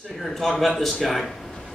sit here and talk about this guy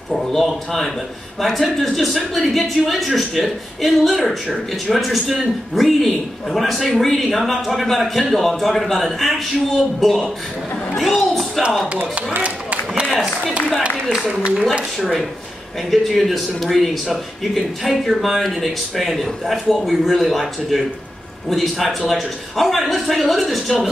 for a long time, but my attempt is just simply to get you interested in literature, get you interested in reading. And when I say reading, I'm not talking about a Kindle, I'm talking about an actual book. The old style books, right? Yes, get you back into some lecturing and get you into some reading so you can take your mind and expand it. That's what we really like to do with these types of lectures. All right, let's take a look at this gentleman.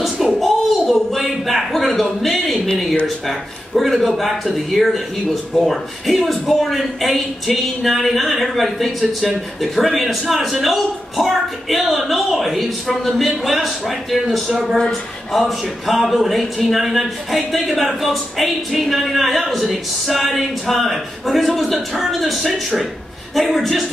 Let's go all the way back. We're going to go many, many years back. We're going to go back to the year that he was born. He was born in 1899. Everybody thinks it's in the Caribbean. It's not. It's in Oak Park, Illinois. He's from the Midwest, right there in the suburbs of Chicago in 1899. Hey, think about it, folks. 1899, that was an exciting time because it was the turn of the century. They were just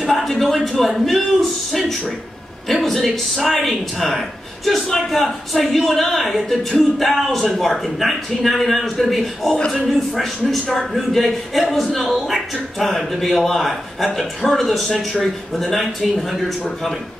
about to go into a new century. It was an exciting time. Just like, uh, say, you and I at the 2000 mark in 1999 was going to be, oh, it's a new, fresh, new start, new day. It was an electric time to be alive at the turn of the century when the 1900s were coming.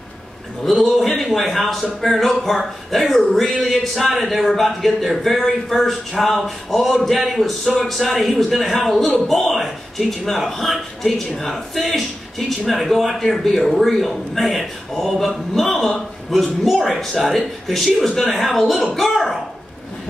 And the little old Hemingway house up there in Oak Park, they were really excited. They were about to get their very first child. Oh, Daddy was so excited he was going to have a little boy. Teach him how to hunt, teach him how to fish, teach him how to go out there and be a real man. Oh, but Mama was more excited because she was going to have a little girl.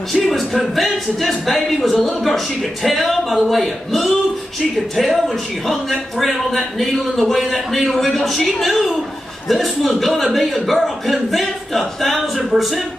She was convinced that this baby was a little girl. She could tell by the way it moved. She could tell when she hung that thread on that needle and the way that needle wiggled. She knew this was going to be a girl. Convinced a thousand percent.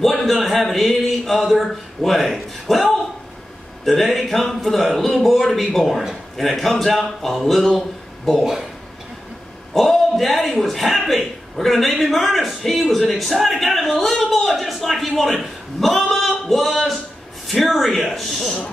Wasn't going to have it any other way. Well, the day come for the little boy to be born. And it comes out a little boy. Oh, Daddy was happy. We're going to name him Ernest. He was an excited, got him a little boy just like he wanted. Mama was furious,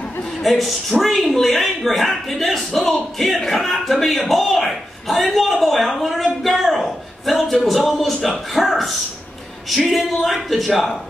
extremely angry. How could this little kid come out to be a boy? I didn't want a boy, I wanted a girl. Felt it was almost a curse. She didn't like the child.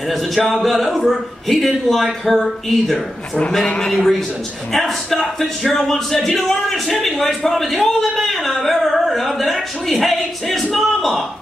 And as the child got over, he didn't like her either for many, many reasons. Hmm. F. Scott Fitzgerald once said, You know, Ernest Hemingway is probably the only man I've ever heard of that actually hates his mama.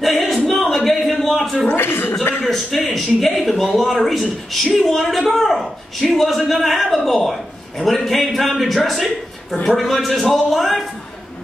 Now, his mama gave him lots of reasons, understand. She gave him a lot of reasons. She wanted a girl. She wasn't going to have a boy. And when it came time to dress him, for pretty much his whole life,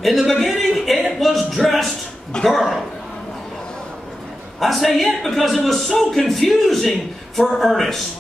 in the beginning, it was dressed girl. I say it because it was so confusing for Ernest.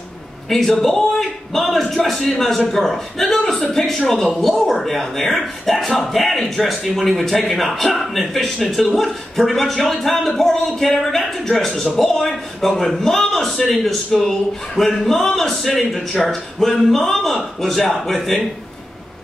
He's a boy, Mama's dressing him as a girl. Now notice the picture on the lower down there. That's how Daddy dressed him when he would take him out hunting and fishing into the woods. Pretty much the only time the poor little kid ever got to dress as a boy. But when Mama sent him to school, when Mama sent him to church, when Mama was out with him,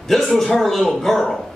this was her little girl.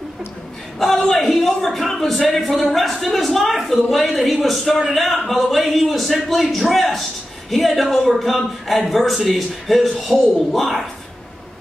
By the way, he overcompensated for the rest of his life for the way that he was started out, by the way he was simply dressed. He had to overcome adversities his whole life,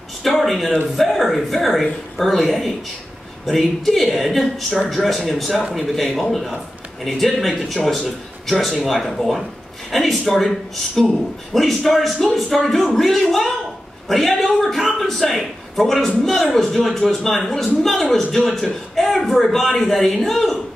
starting at a very, very early age. But he did start dressing himself when he became old enough, and he did make the choice of dressing like a boy. And he started school. When he started school, he started doing really well. But he had to overcompensate for what his mother was doing to his mind, what his mother was doing to everybody that he knew.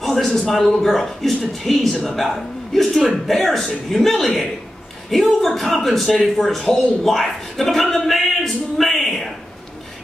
Oh, this is my little girl. Used to tease him about it. Used to embarrass him, humiliate him. He overcompensated for his whole life to become the man's man.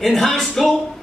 In high school,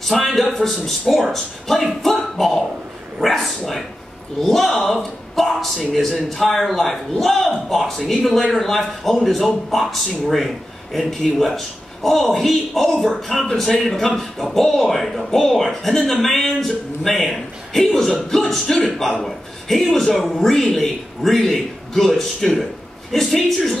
signed up for some sports, played football, wrestling, loved boxing his entire life. Loved boxing. Even later in life, owned his own boxing ring in Key West. Oh, he overcompensated to become the boy, the boy, and then the man's man. He was a good student, by the way. He was a really, really good student. His teachers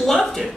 loved him.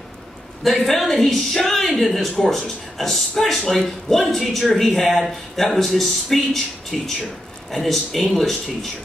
They found that he shined in his courses, especially one teacher he had that was his speech teacher and his English teacher.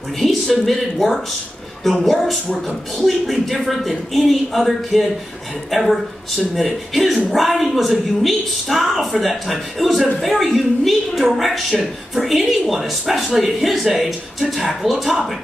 When he submitted works, the works were completely different than any other kid had ever submitted. His writing was a unique style for that time. It was a very unique direction for anyone, especially at his age, to tackle a topic.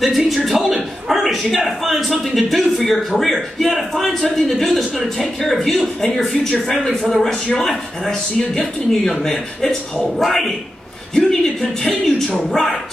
The teacher told him, Ernest, you got to find something to do for your career. You got to find something to do that's going to take care of you and your future family for the rest of your life. And I see a gift in you, young man. It's called writing. You need to continue to write.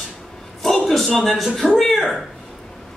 Focus on that as a career.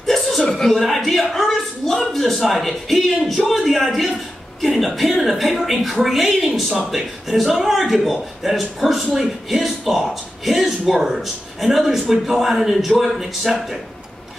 This is a good idea. Ernest loved this idea. He enjoyed the idea of getting a pen and a paper and creating something that is unarguable, that is personally his thoughts, his words, and others would go out and enjoy it and accept it.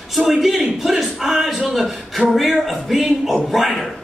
So he did. He put his eyes on the career of being a writer.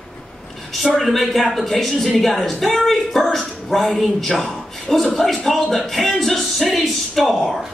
Started to make applications, and he got his very first writing job. It was a place called the Kansas City Star.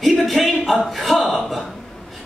He became a cub.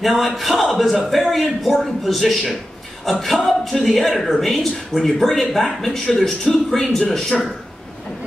Now, a cub is a very important position. A cub to the editor means when you bring it back, make sure there's two creams and a sugar.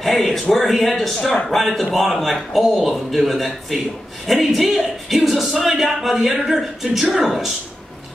hey, it's where he had to start, right at the bottom, like all of them do in that field. And he did. He was assigned out by the editor to journalists.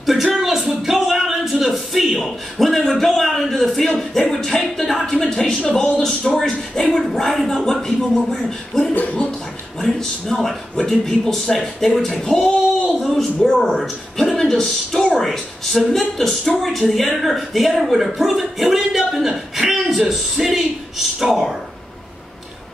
The journalists would go out into the field. When they would go out into the field, they would take the documentation of all the stories. They would write about what people were wearing. What did it look like? What did it smell like? What did people say? They would take all those words, put them into stories, submit the story to the editor. The editor would approve it. It would end up in the Kansas City Star.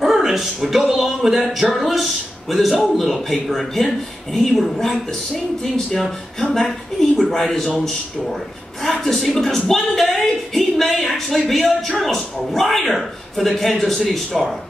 Ernest would go along with that journalist with his own little paper and pen, and he would write the same things down, come back, and he would write his own story. Practicing because one day he may actually be a journalist, a writer for the Kansas City Star.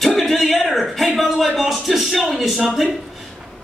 Took it to the editor. Hey, by the way, boss, just showing you something.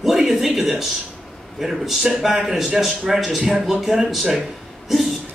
What do you think of this? The editor would sit back at his desk, scratch his head, look at it, and say, This is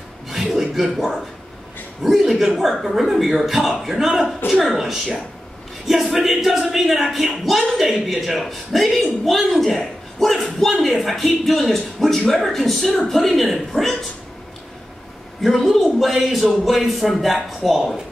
really good work. Really good work. But remember, you're a cub. You're not a journalist yet. Yes, but it doesn't mean that I can't one day be a journalist. Maybe one day. What if one day, if I keep doing this, would you ever consider putting it in print? You're a little ways away from that quality.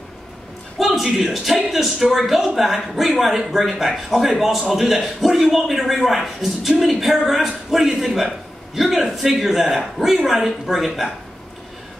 Why don't you do this? Take this story, go back, rewrite it, and bring it back. Okay, boss, I'll do that. What do you want me to rewrite? Is it too many paragraphs? What do you think about it? You're going to figure that out. Rewrite it and bring it back.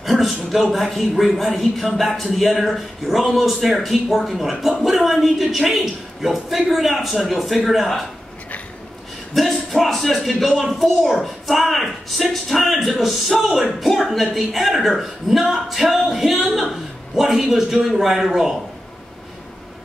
Ernest would go back, he'd rewrite it, he'd come back to the editor. You're almost there, keep working on it. But what do I need to change? You'll figure it out, son, you'll figure it out. This process could go on four, five, six times. It was so important that the editor not tell him what he was doing right or wrong.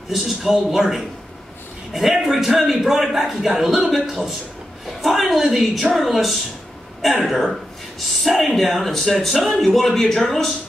This is called learning. And every time he brought it back, he got a little bit closer. Finally, the journalist editor sat him down and said, Son, you want to be a journalist?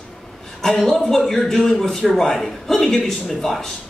I love what you're doing with your writing. Let me give you some advice.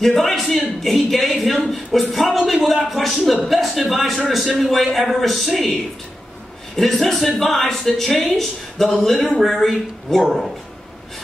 The advice he gave him was probably without question the best advice Ernest Hemingway ever received. It is this advice that changed the literary world.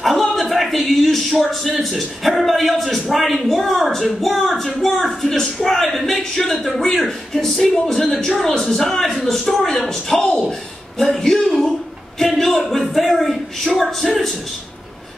I love the fact that you use short sentences. Everybody else is writing words and words and words to describe and make sure that the reader can see what was in the journalist's eyes and the story that was told. But you can do it with very short sentences,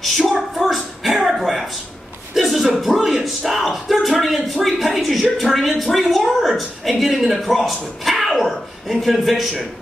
short first paragraphs. This is a brilliant style. They're turning in three pages, you're turning in three words and getting it across with power and conviction.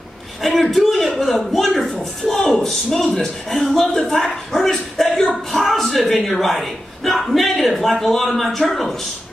And you're doing it with a wonderful flow of smoothness. And I love the fact, Ernest, that you're positive in your writing, not negative like a lot of my journalists.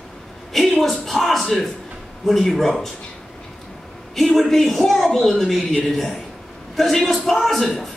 He was positive when he wrote. He would be horrible in the media today. Because he was positive.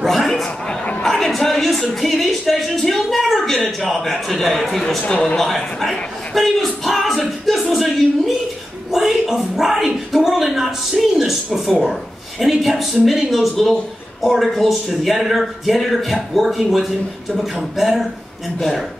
Right? I can tell you some TV stations he'll never get a job at today if he was still alive, right? But he was positive. This was a unique way of writing. The world had not seen this before. And he kept submitting those little articles to the editor. The editor kept working with him to become better and better.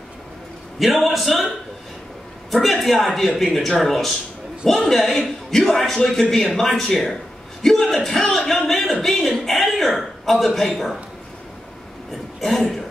You know what, son? Forget the idea of being a journalist. One day, you actually could be in my chair. You have the talent, young man, of being an editor of the paper. An editor.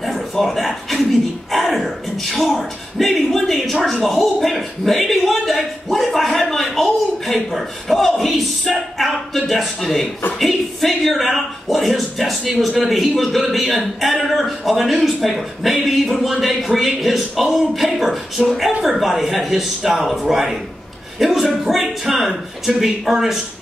Never thought of that. I could be the editor in charge. Maybe one day in charge of the whole paper. Maybe one day, what if I had my own paper? Oh, he set out the destiny. He figured out what his destiny was going to be. He was going to be an editor of a newspaper. Maybe even one day create his own paper. So everybody had his style of writing. It was a great time to be Ernest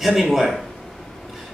Hemingway.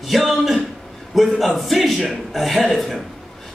Young, with a vision ahead of him.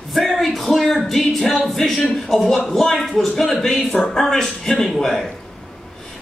Very clear, detailed vision of what life was going to be for Ernest Hemingway.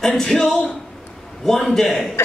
Until one day,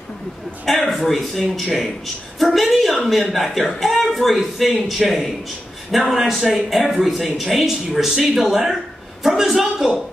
everything changed. For many young men back there, everything changed. Now, when I say everything changed, he received a letter from his uncle,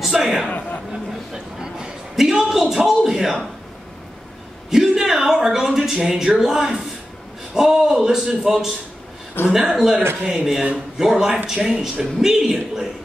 Sam. The uncle told him, You now are going to change your life. Oh, listen, folks. When that letter came in, your life changed immediately.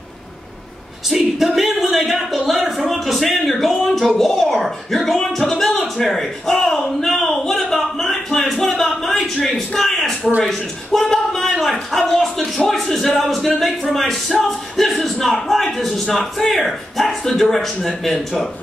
See, the men, when they got the letter from Uncle Sam, you're going to war. You're going to the military. Oh, no. What about my plans? What about my dreams, my aspirations? What about my life? I've lost the choices that I was going to make for myself. This is not right. This is not fair. That's the direction that men took.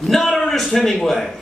Not Ernest Hemingway.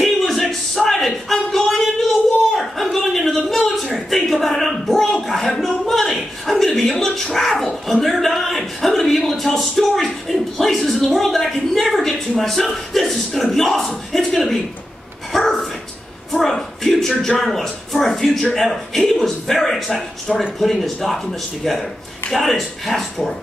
He was excited. I'm going into the war. I'm going into the military. Think about it. I'm broke. I have no money. I'm going to be able to travel on their dime. I'm going to be able to tell stories in places in the world that I can never get to myself. This is going to be awesome. It's going to be perfect for a future journalist, for a future editor. He was very excited. Started putting his documents together. Got his passport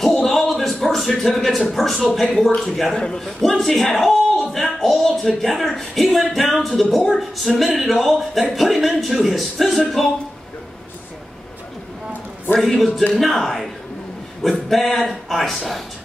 pulled all of his birth certificates and personal paperwork together. Once he had all of that all together, he went down to the board, submitted it all. They put him into his physical, where he was denied with bad eyesight.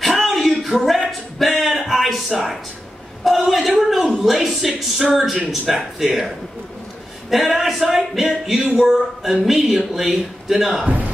How do you correct bad eyesight? By the way, there were no LASIK surgeons back there. Bad eyesight meant you were immediately denied.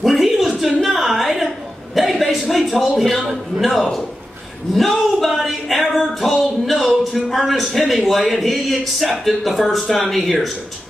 When he was denied, they basically told him no. Nobody ever told no to Ernest Hemingway, and he accepted the first time he hears it.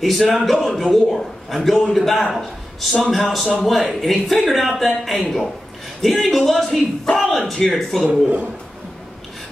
He said, I'm going to war. I'm going to battle. Somehow, some way. And he figured out that angle. The angle was he volunteered for the war.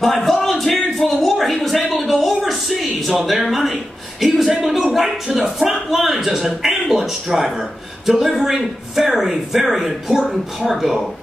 By volunteering for the war, he was able to go overseas on their money. He was able to go right to the front lines as an ambulance driver, delivering very, very important cargo.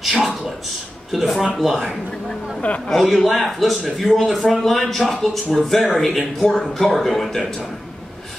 Chocolates to the front line. Oh, you laugh. Listen, if you were on the front line, chocolates were very important cargo at that time.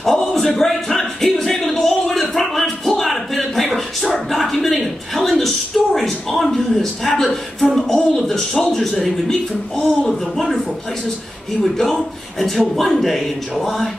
Oh, it was a great time. He was able to go all the way to the front lines, pull out a pen and paper, start documenting and telling the stories onto his tablet from all of the soldiers that he would meet, from all of the wonderful places he would go, until one day in July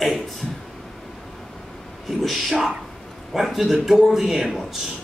8th, he was shot right through the door of the ambulance.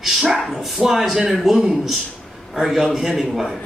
Shrapnel flies in and wounds our young Hemingway.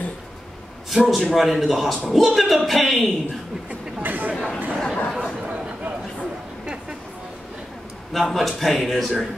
Throws him right into the hospital. Look at the pain! Not much pain, is there?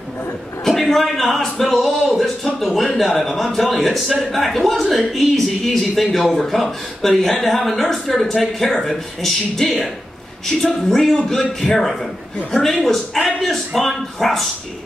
Put him right in the hospital. Oh, this took the wind out of him. I'm telling you, it set it back. It wasn't an easy, easy thing to overcome. But he had to have a nurse there to take care of him, and she did. She took real good care of him. Her name was Agnes von Kurowsky.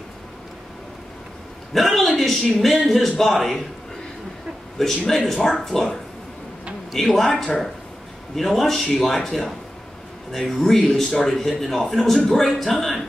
Not only did she mend his body, but she made his heart flutter. He liked her. You know what? She liked him. And they really started hitting it off. And it was a great time.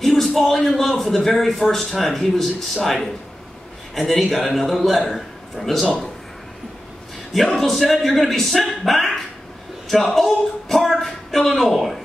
He was falling in love for the very first time. He was excited. And then he got another letter from his uncle. The uncle said, You're going to be sent back to Oak Park, Illinois,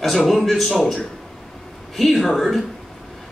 as a wounded soldier. He heard,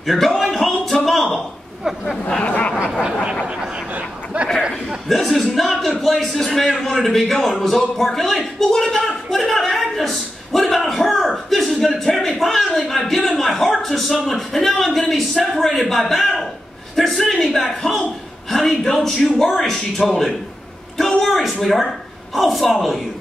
You're going home to mama. this is not the place this man wanted to be going, was Oak Park, Illinois. But what about, what about Agnes? What about her? This is going to tear me. Finally, I've given my heart to someone, and now I'm going to be separated by battle. They're sending me back home. Honey, don't you worry, she told him. Don't worry, sweetheart. I'll follow you.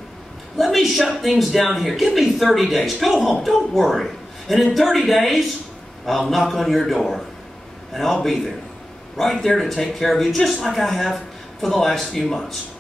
Let me shut things down here. Give me 30 days. Go home. Don't worry. And in 30 days, I'll knock on your door, and I'll be there. Right there to take care of you, just like I have for the last few months.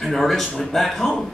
And Ernest went back home,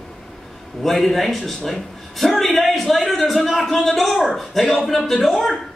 waited anxiously 30 days later, there's a knock on the door. They open up the door.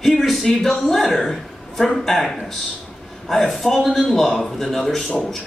He received a letter from Agnes. I have fallen in love with another soldier.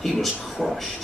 He was crushed.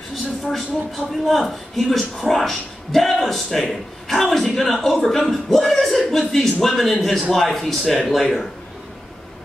This is the first little puppy love. He was crushed, devastated. How is he going to overcome? What is it with these women in his life, he said later.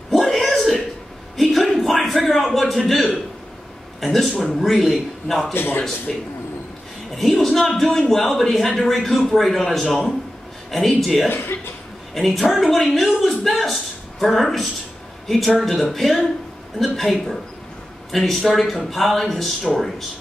What is it? He couldn't quite figure out what to do. And this one really knocked him on his feet. And he was not doing well, but he had to recuperate on his own. And he did. And he turned to what he knew was best for Ernest. He turned to the pen and the paper. And he started compiling his stories.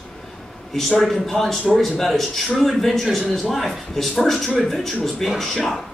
He started compiling stories about his true adventures in his life. His first true adventure was being shot.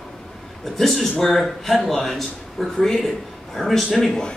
But this is where headlines were created Ernest Hemingway.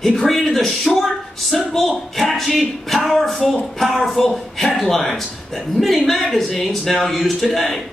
He created the short, simple, catchy, powerful, powerful headlines that many magazines now use today.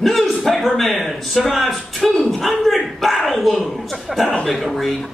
Newspaper man survives 200 battle wounds. That'll make a read.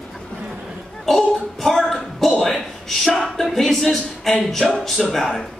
Oak Park boy shot to pieces and jokes about it.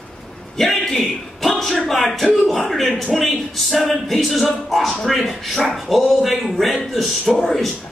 Yankee punctured by 227 pieces of Austrian shrapnel. Oh, they read the stories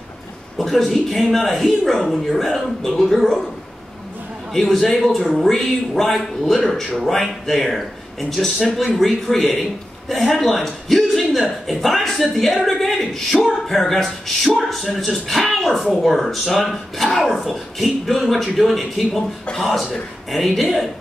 because he came out a hero when you read them, but look who wrote them. He was able to rewrite literature right there and just simply recreating the headlines using the advice that the editor gave him. Short paragraphs, short sentences, powerful words, son. Powerful. Keep doing what you're doing and keep them positive. And he did.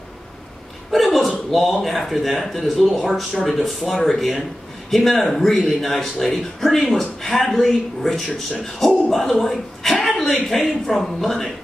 But it wasn't long after that that his little heart started to flutter again. He met a really nice lady. Her name was Hadley Richardson. Oh, by the way, Hadley came from money.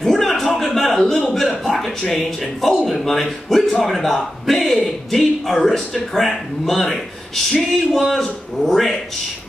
And we're not talking about a little bit of pocket change and folding money. We're talking about big, deep aristocrat money. She was rich.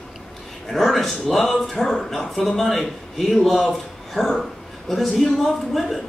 And Ernest loved her, not for the money. He loved her because he loved women.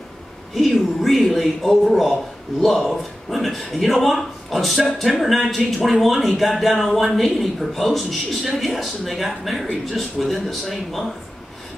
He really, overall, loved women. And you know what? On September 1921, he got down on one knee and he proposed, and she said yes, and they got married just within the same month.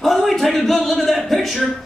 By the way, take a good look at that picture.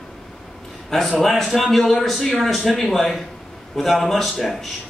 That's the last time you'll ever see Ernest Hemingway without a mustache.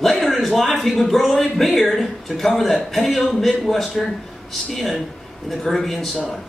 Later in his life, he would grow a beard to cover that pale Midwestern skin in the Caribbean sun.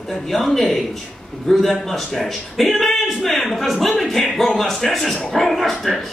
At that young age, he grew that mustache. Being a man's man, because women can't grow mustaches, so grow a mustache.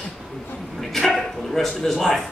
The rest of his life.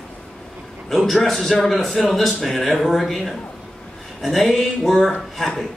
No dress is ever going to fit on this man ever again. And they were happy.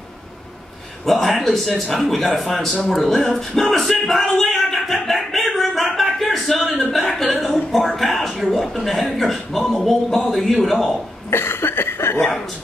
Well, Hadley says, honey, we got to find somewhere to live. Mama said, by the way, I got that back bedroom right back there, son, in the back of that old park house. You're welcome to have your... Mama won't bother you at all. right.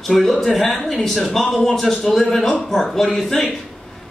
So he looked at Hadley and he says, Mama wants us to live in Oak Park. What do you think?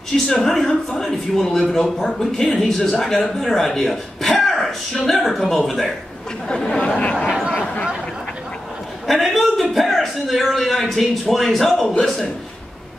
She said, honey, I'm fine. If you want to live in Oak Park, we can. He says, I got a better idea. Paris! She'll never come over there. and they moved to Paris in the early 1920s. Oh, listen,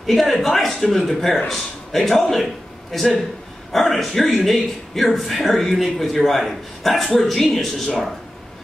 he got advice to move to Paris. They told him. They said, Ernest, you're unique. You're very unique with your writing. That's where geniuses are.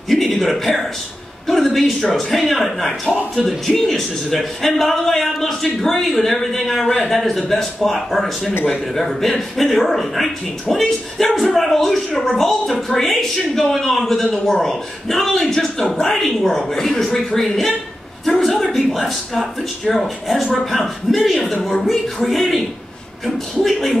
You need to go to Paris. Go to the bistros, hang out at night, talk to the geniuses of there. And by the way, I must agree with everything I read. That is the best spot Ernest Hemingway could have ever been. In the early 1920s, there was a revolution, a revolt of creation going on within the world. Not only just the writing world, where he was recreating it, there was other people, F. Scott Fitzgerald, Ezra Pound. Many of them were recreating, completely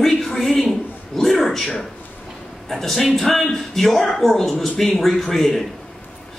recreating literature. At the same time, the art world was being recreated.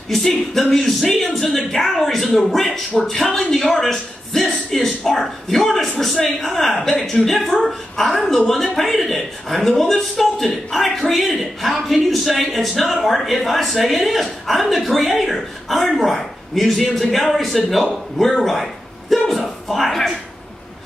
You see, the museums and the galleries and the rich were telling the artists, this is art. The artists were saying, ah, I beg to differ. I'm the one that painted it. I'm the one that sculpted it. I created it. How can you say it's not art if I say it is? I'm the creator. I'm right. Museums and galleries said, no, we're right. There was a fight.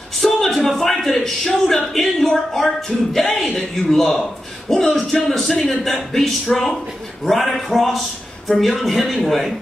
So much of a fight that it showed up in your art today that you love. One of those gentlemen sitting at that bistro right across from young Hemingway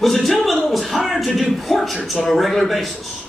was a gentleman that was hired to do portraits on a regular basis.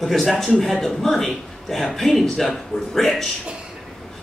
Because that's who had the money to have paintings done were the rich.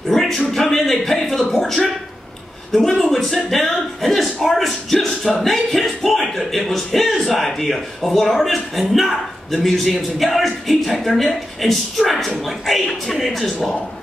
The rich would come in, they'd pay for the portrait, the women would sit down, and this artist, just to make his point that it was his idea of what art is, and not the museums and galleries, he'd take their neck and stretch them like eight, ten inches long.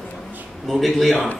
Modigliani.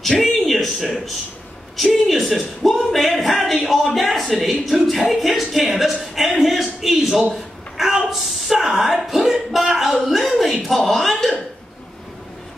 Geniuses. Geniuses. One man had the audacity to take his canvas and his easel outside, put it by a lily pond,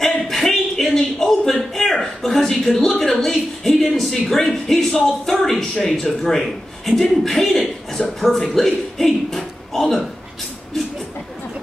and paint in the open air because he could look at a leaf, he didn't see green, he saw 30 shades of green and didn't paint it as a perfect leaf. He, on the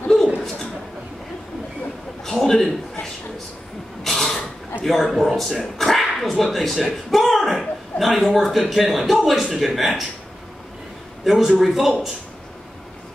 little, called it impressionism. The art world said, crack was what they said, burn it! Not even worth good kindling. Don't waste a good match. There was a revolt.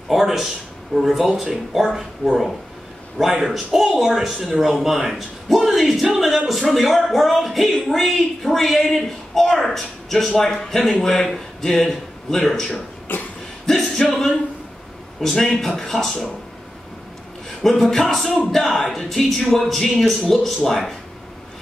Artists were revolting. Art world writers, all artists in their own minds. One of these gentlemen that was from the art world, he recreated art, just like Hemingway did literature. This gentleman was named Picasso. When Picasso died, to teach you you what genius looks like.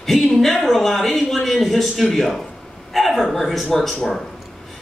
He never allowed anyone in his studio, ever where his works were.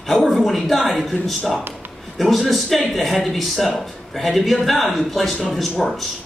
However, when he died, he couldn't stop. There was an estate that had to be settled. There had to be a value placed on his works.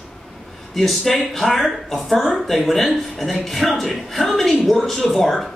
The estate hired a firm, they went in and they counted how many works of art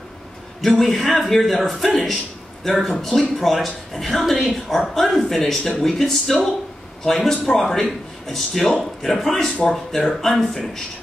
do we have here that are finished, that are complete products, and how many are unfinished that we could still claim as property and still get a price for that are unfinished.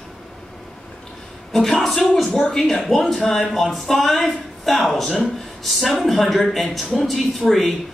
Picasso was working at one time on 5,723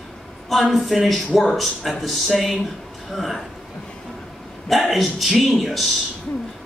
unfinished works at the same time. That is genius.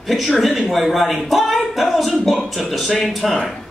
Picture Hemingway writing 5,000 books at the same time.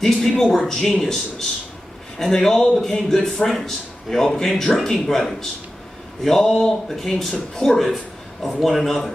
These people were geniuses. And they all became good friends. They all became drinking buddies. They all became supportive of one another.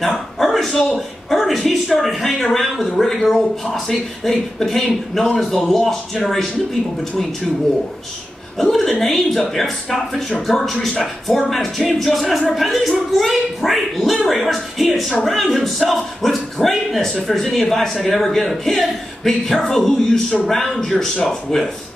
Now, Ernest, old, Ernest, he started hanging around with a regular old posse. They became known as the Lost Generation, the people between two wars. But look at the names up there. Scott Fitzgerald, Gertrude Stein, Ford Madox, James Joseph Ezra Pound. These were great, great literary artists. He had surrounded himself with greatness. If there's any advice I could ever give a kid, be careful who you surround yourself with.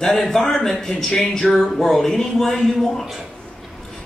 That environment can change your world any way you want.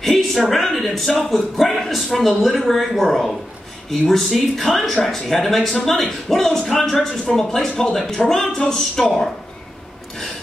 He surrounded himself with greatness from the literary world. He received contracts. He had to make some money. One of those contracts was from a place called the Toronto Star.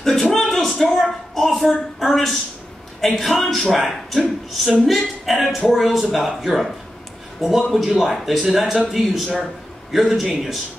The Toronto Star offered Ernest a contract to submit editorials about Europe. Well, what would you like? They said, That's up to you, sir. You're the genius.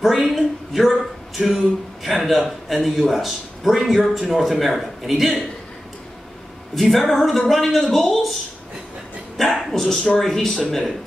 Bring Europe to Canada and the U.S., bring Europe to North America. And he did. If you've ever heard of the running of the bulls, that was a story he submitted.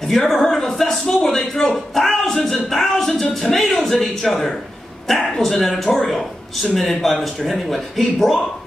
Have you ever heard of a festival where they throw thousands and thousands of tomatoes at each other? That was an editorial submitted by Mr. Hemingway. He brought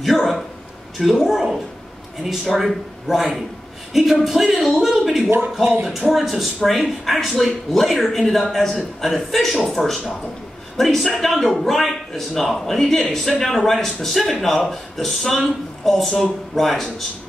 Europe to the world and he started writing. He completed a little bitty work called The Torrents of Spring, actually later ended up as an, official first novel. But he sat down to write this novel, and he did. He sat down to write a specific novel, The Sun Also Rises.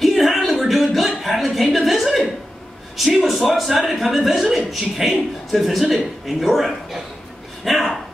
He and Hadley were doing good. Hadley came to visit him. She was so excited to come and visit him. She came to visit him in Europe. Now,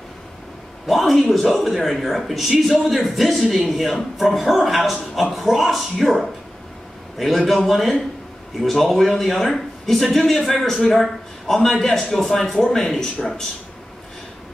while he was over there in Europe, and she's over there visiting him from her house across Europe, they lived on one end, he was all the way on the other. He said, Do me a favor, sweetheart. On my desk, you'll find four manuscripts.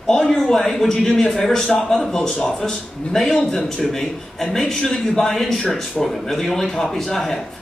On your way, would you do me a favor? Stop by the post office, mail them to me, and make sure that you buy insurance for them. They're the only copies I have.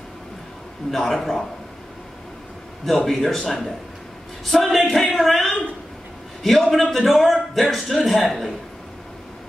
Not a problem. They'll be there Sunday. Sunday came around. He opened up the door. There stood Hadley.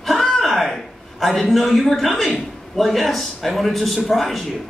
Hi! I didn't know you were coming. Well, yes, I wanted to surprise you.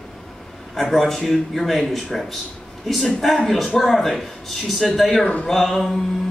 I brought you your manuscripts. He said, Fabulous, where are they? She said, They are, um.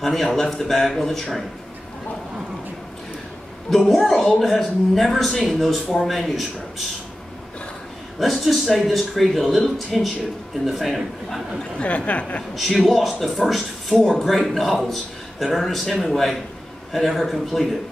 Honey, I left the bag on the train. The world has never seen those four manuscripts. Let's just say this created a little tension in the family. she lost the first four great novels that Ernest Hemingway had ever completed.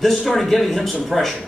This started giving him some pressure.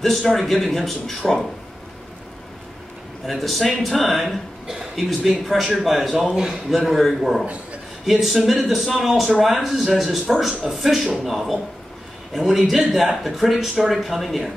This started giving him some trouble. And at the same time, he was being pressured by his own literary world. He had submitted The Sun Also Rises as his first official novel, and when he did that, the critics started coming in.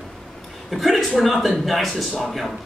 The critics were not the nicest on him.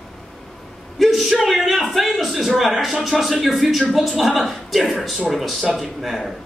You surely are now famous as a writer. I shall trust that your future books will have a different sort of a subject matter.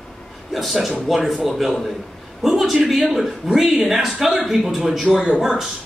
You have such a wonderful ability. We want you to be able to read and ask other people to enjoy your works.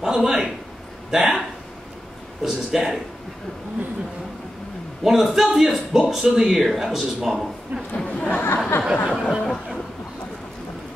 By the way, that was his daddy. One of the filthiest books of the year. That was his mama.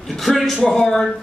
The critics were hard.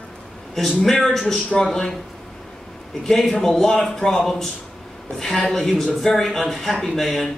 His marriage was struggling. It gave him a lot of problems with Hadley. He was a very unhappy man.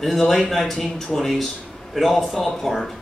And in the late 1920s, it all fell apart,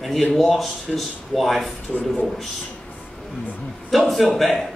and he had lost his wife to a divorce. Don't feel bad.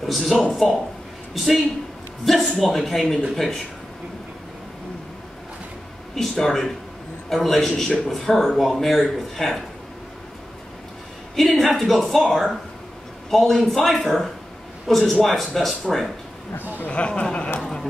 It was his own fault. You see, this woman came into picture. He started a relationship with her while married with Hadley. He didn't have to go far. Pauline Pfeiffer was his wife's best friend.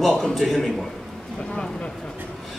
Welcome to Hemingway.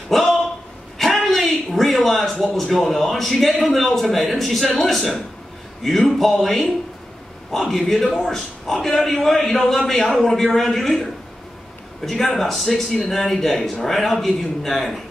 Well, Hadley realized what was going on. She gave him an ultimatum. She said, Listen, you, Pauline, I'll give you a divorce. I'll get out of your way. You don't love me. I don't want to be around you either. But you got about 60 to 90 days, all right? I'll give you 90.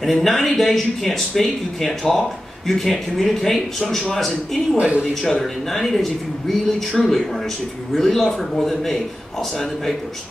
And in 90 days, you can't speak, you can't talk, you can't communicate, socialize in any way with each other. And in 90 days, if you really, truly, Ernest, if you really love her more than me, I'll sign the papers.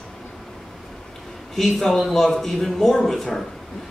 He fell in love even more with her.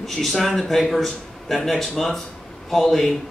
She signed the papers that next month. Pauline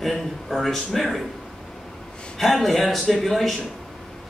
and Ernest married. Hadley had a stipulation.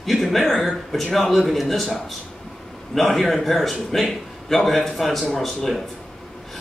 You can marry her, but you're not living in this house. Not here in Paris with me. Y'all gonna have to find somewhere else to live.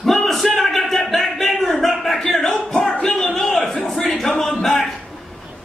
Mama said I got that back bedroom right back here in Oak Park, Illinois. Feel free to come on back.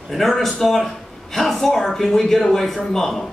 And Ernest thought, how far can we get away from Mama?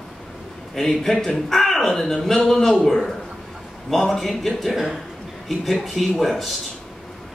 And he picked an island in the middle of nowhere. Mama can't get there. He picked Key West.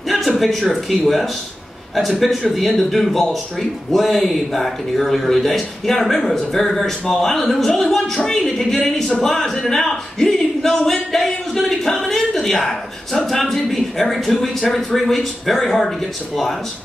That's a picture of Key West. That's a picture of the end of Duval Street, way back in the early, early days. You got to remember, it was a very, very small island. There was only one train that could get any supplies in and out. You didn't even know when day coming into the island. Sometimes it'd be every two weeks, every three weeks. Very hard to get supplies.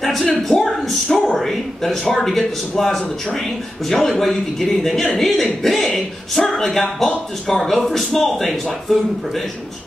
That's an important story that it's hard to get the supplies on the train. Was the only way you could get anything in. And anything big certainly got bulked as cargo for small things like food and provisions.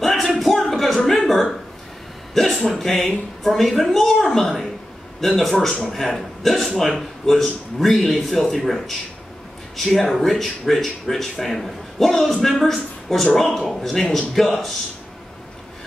Well, that's important because remember, this one came from even more money than the first one had. This one was really filthy rich. She had a rich, rich, rich family. One of those members was her uncle. His name was Gus.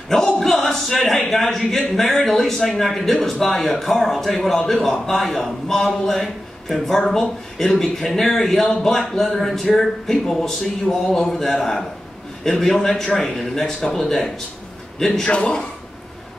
Now, old Gus said, Hey guys, you're getting married? The least thing I can do is buy you a car. I'll tell you what I'll do. I'll buy you a Model A convertible. It'll be canary yellow, black leather interior. People will see you all over that island. It'll be on that train in the next couple of days. Didn't show up.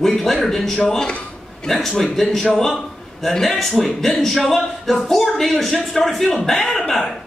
Week later, didn't show up. Next week, didn't show up. The next week, didn't show up. The Ford dealership started feeling bad about it.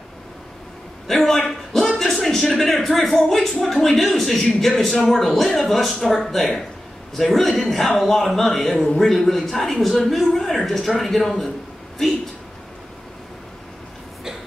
They were like, look, thing should have been here three or four weeks. What can we do? He says, you can give me somewhere to live. Let's start there. Because they really didn't have a lot of money. They were really, really tight. He was a new rider just trying to get on the feet.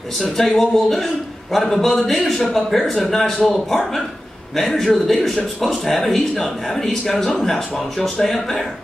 They said, I'll tell you what we'll do. Right up above the dealership up here is a nice little apartment. Manager of the dealership's supposed to have it. He's doesn't have it. He's got his own house. Why don't you stay up there?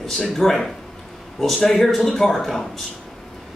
They said, great. We'll stay here till the car comes.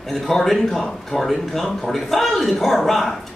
And the car didn't come. Car didn't come. Car didn't. Finally, the car arrived.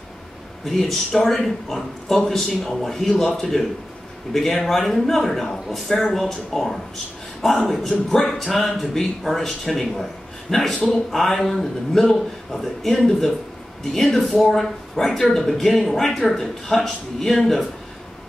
But he had started on focusing on what he loved to do. He began writing another novel, A Farewell to Arms. By the way, it was a great time to be Ernest Hemingway. Nice little island in the middle of the end of the the end of Florida, right there at the beginning, right there at the touch, the end of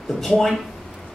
the point,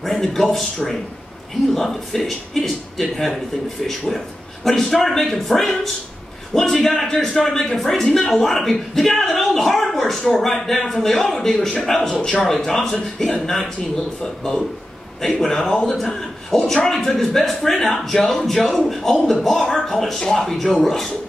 ran the Gulf Stream. And he loved to fish. He just didn't have anything to fish with. But he started making friends. Once he got out there and started making friends, he met a lot of people. The guy that owned the hardware store right down from the auto dealership, that was old Charlie Thompson. He had a 19 little foot boat. They went out all the time. Old Charlie took his best friend out, Joe. Joe owned the bar, called it Sloppy Joe Russell.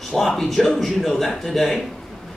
Sloppy Joe's, you know that today.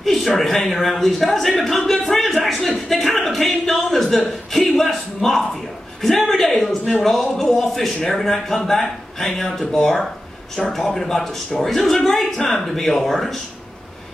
He started hanging around with these guys. They become good friends. Actually, they kind of became known as the Key West Mafia. Because every day those men would all go off fishing. Every night come back, hang out at the bar, start talking about the stories. It was a great time to be old Ernest.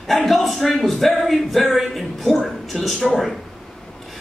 And Gulfstream was very, very important to the story.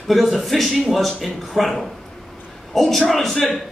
Because the fishing was incredible. Old Charlie said,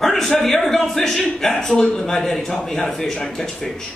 Ernest, have you ever gone fishing? Absolutely, my daddy taught me how to fish. I can catch fish.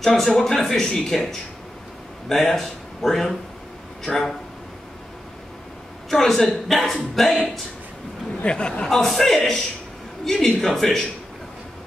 Charlie said, what kind of fish do you catch? bass, brim, trout. Charlie said, That's bait. a fish? You need to come fishing.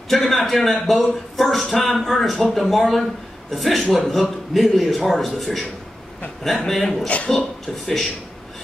Took him out there in that boat. First time Ernest hooked a marlin, the fish wasn't hooked nearly as hard as the fisherman. And that man was hooked to fishing.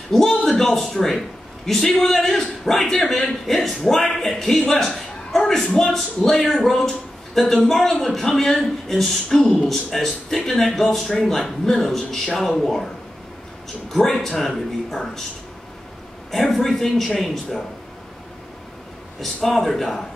Love the Gulf Stream. You see where that is? Right there, man. It's right at Key West. Ernest once later wrote, that the marlin would come in in schools as thick in that Gulf Stream like minnows in shallow water. It's a great time to be Ernest. Everything changed though. His father died.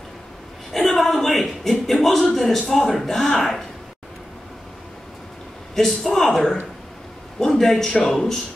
And by the way, it, it wasn't that his father died. His father one day chose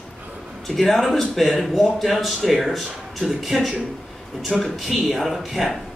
to get out of his bed and walk downstairs to the kitchen and took a key out of a cabinet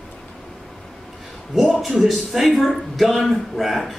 walked to his favorite gun rack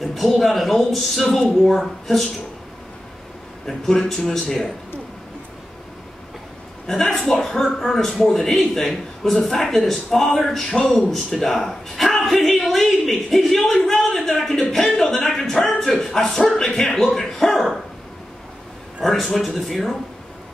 and pulled out an old Civil War pistol and put it to his head. Now that's what hurt Ernest more than anything was the fact that his father chose to die. How can he leave me? He's the only relative that I can depend on, that I can turn to. I certainly can't look at her. Ernest went to the funeral.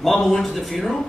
Mama went to the funeral.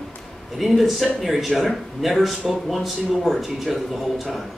They didn't even sit near each other, never spoke one single word to each other the whole time.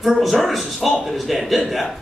For it was Ernest's fault that his dad did that,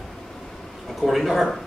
according to her.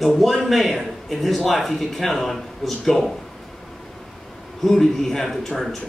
The one man in his life he could count on was gone. Who did he have to turn to?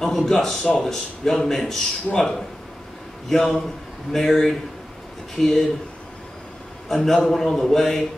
Uncle Gus saw this young man struggling. Young, married, a kid, another one on the way.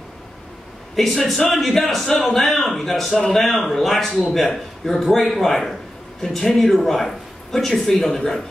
He said, Son, you got to settle down. You got to settle down, relax a little bit. You're a great writer. Continue to write. Put your feet on the ground.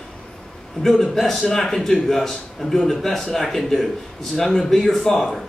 I'm doing the best that I can do, Gus. I'm doing the best that I can do. He says, I'm going to be your father.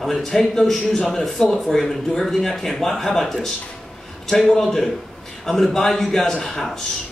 I'm going to take those shoes. I'm going to fill it for you. I'm going to do everything I can. How about this? Tell you what I'll do. I'm going to buy you guys a house.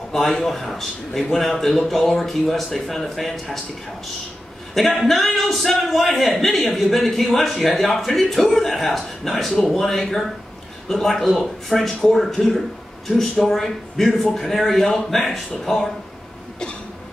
I'll buy you a house. They went out, they looked all over Key West, they found a fantastic house. They got 907 Whitehead. Many of you have been to Key West. You had the opportunity to tour that house. Nice little one acre. Looked like a little French Quarter tutor, two-story, beautiful canary yellow. Matched the car.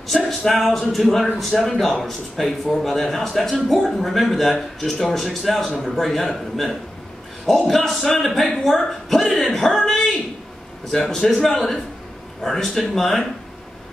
$6,207 was paid for by that house. That's important. Remember that. Just over 6000 I'm going to bring that up in a minute. Oh, Old Gus signed the paperwork, put it in her name, because that was his relative. Ernest didn't mind.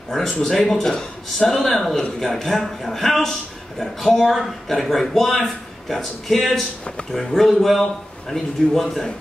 Ernest was able to settle down a little. He got a, got a house, I got a car, got a great wife, got some kids, doing really well. I need to do one thing.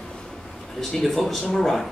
I just need to focus on my writing.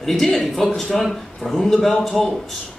And he did. He focused on For Whom the Bell Tolls.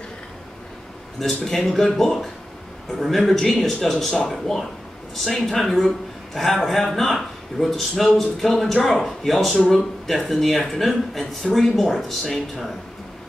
And this became a good book. But remember, genius doesn't stop at one. At the same time, he wrote To Have or Have Not. He wrote The Snows of Kilimanjaro. He also wrote Death in the Afternoon and three more at the same time.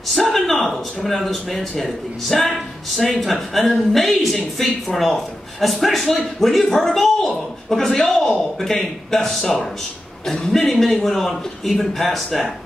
Seven novels coming out of this man's head at the exact same time. An amazing feat for an author, especially when you've heard of all of them, because they all became bestsellers. And many, many went on even past that.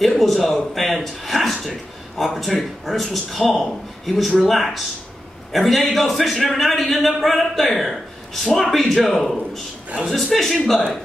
It was a fantastic opportunity. Ernest was calm. He was relaxed. Every day he'd go fishing, every night he'd end up right up there. Sloppy Joe's. That was his fishing buddy.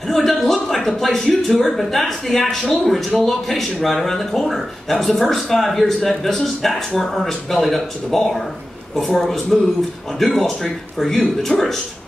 I know it doesn't look like the place you toured, but that's the actual original location right around the corner. That was the first five years of that business. That's where Ernest bellied up to the bar before it was moved on Duval Street for you, the tourist.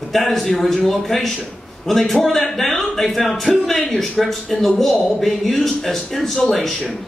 But that is the original location. When they tore that down, they found two manuscripts in the wall being used as insulation.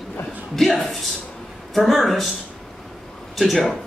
Gifts from Ernest to Joe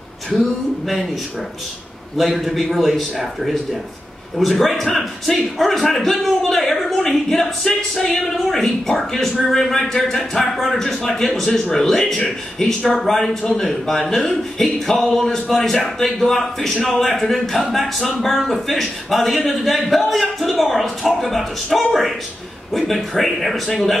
two manuscripts later to be released after his death. It was a great time. See, Ernest had a good normal day. Every morning he'd get up 6 a.m. in the morning. He'd park his rear end right there at that typewriter just like it was his religion. He'd start writing till noon. By noon, he'd call on his buddies out. They'd go out fishing all afternoon, come back sunburned with fish. By the end of the day, belly up to the bar. Let's talk about the stories we've been creating every single day.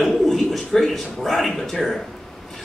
Ooh, he was creating some writing material.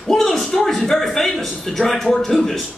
One of those stories is very famous. It's the Dry Tortugas.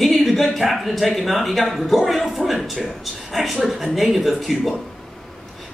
He needed a good captain to take him out. He got Gregorio Fuentes, actually a native of Cuba.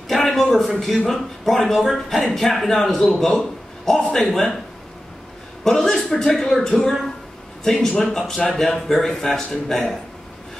Got him over from Cuba, brought him over, had him captain out his little boat. Off they went. But on this particular tour, things went upside down very fast and bad.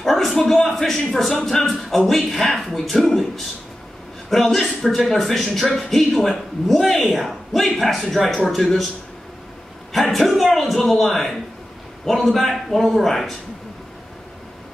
Ernest would go out fishing for sometimes a week, half a week, two weeks. But on this particular fishing trip, he went way out, way past the dry tortugas. Had two marlins on the line, one on the back, one on the right.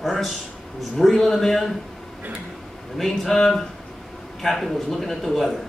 Ernest was reeling them in. In the meantime, Captain was looking at the weather.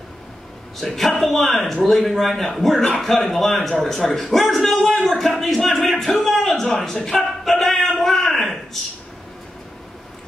He Said, cut the lines. We're leaving right now. We're not cutting the lines, Ernest argued. There's no way we're cutting these lines. We have two marlins on. He said, cut the damn lines.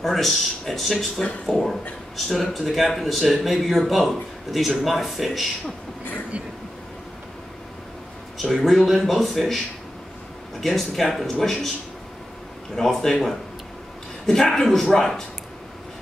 Ernest, at six foot four, stood up to the captain and said, it may be your boat, but these are my fish. So he reeled in both fish against the captain's wishes, and off they went. The captain was right.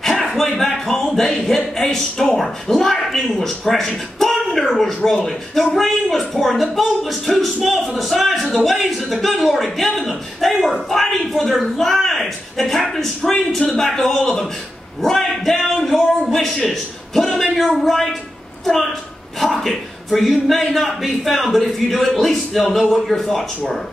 Halfway back home, they hit a storm. Lightning was crashing. Thunder was rolling. The rain was pouring. The boat was too small for the size of the waves that the good Lord had given them. They were fighting for their lives. The captain screamed to the back of all of them, Write down your wishes. Put them in your right front pocket. For you may not be found, but if you do, at least they'll know what your thoughts were.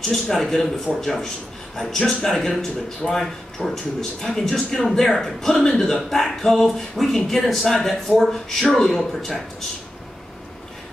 Just got to get them to Fort Jefferson. I just got to get them to the dry Tortugas. If I can just get them there, I can put them into the back cove, we can get inside that fort, surely it'll protect us.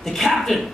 The captain,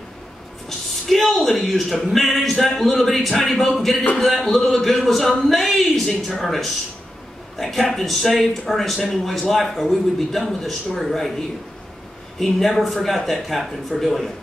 the skill that he used to manage that little bitty tiny boat and get it into that little lagoon was amazing to Ernest. That captain saved Ernest Hemingway's life, or we would be done with this story right here. He never forgot that captain for doing it.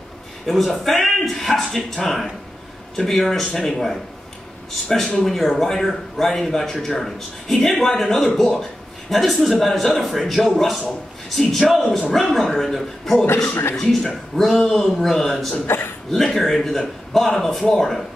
It was a fantastic time to be Ernest Hemingway especially when you're a writer writing about your journeys. He did write another book. Now, this was about his other friend, Joe Russell. See, Joe was a rum runner in the Prohibition years. He used to rum run some liquor into the bottom of Florida.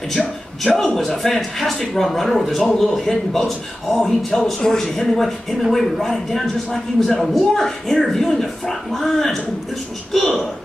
And Joe, Joe was a fantastic rum runner with his own little hidden boats. Oh, he'd tell the stories of Hemingway. Hemingway would write it down just like he was at a war, interviewing the front lines. Oh, this was good.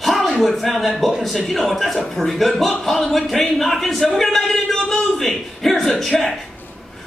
Hollywood found that book and said, you know what, that's a pretty good book. Hollywood came knocking and said, we're going to make it into a movie. Here's a check.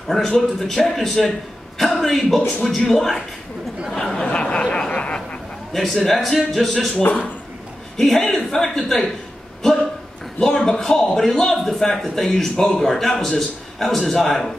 Ernest looked at the check and said, how many books would you like? they said, that's it, just this one. He hated the fact that they put Lauren Bacall, but he loved the fact that they used Bogart. That was his, that was his idol.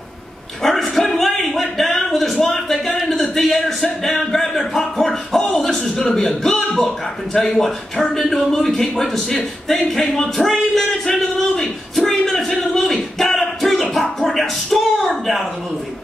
Ernest couldn't wait. He went down with his wife. They got into the theater, sat down, grabbed their popcorn. Oh, this is going to be a good book, I can tell you what. Turned into a movie. Can't wait to see it. Thing came on three minutes into the movie. Three minutes into the movie. Got up, threw the popcorn down, stormed out of the movie.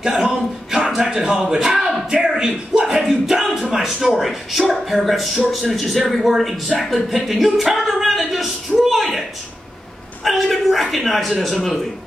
Got home, contacted Hollywood. How dare you? What have you done to my story? Short paragraphs, short sentences, every word exactly picked, and you turned around and destroyed it. I don't even recognize it as a movie.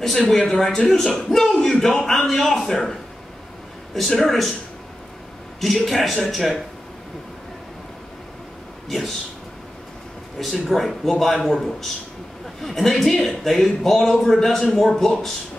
They said, We have the right to do so. No, you don't. I'm the author. They said, Ernest, did you cash that check? Yes. They said, Great, we'll buy more books. And they did. They bought over a dozen more books.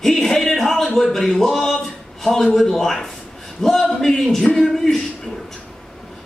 He hated Hollywood, but he loved Hollywood life. Loved meeting Jimmy Stewart.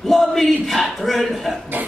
Loved meeting Katharine Hepburn.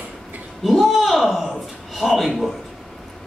Loved Hollywood.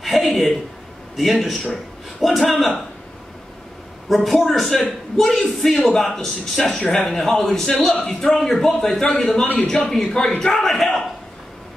Hated the industry. One time a reporter said, What do you feel about the success you're having in Hollywood? He said, Look, you throw in your book, they throw you the money, you jump in your car, you drive like hell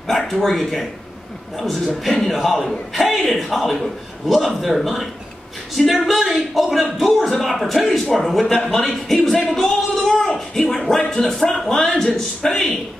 back to where you came. That was his opinion of Hollywood. Hated Hollywood. Loved their money. See, their money opened up doors of opportunities for him. And with that money, he was able to go all over the world. He went right to the front lines in Spain.